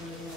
Mm-hmm.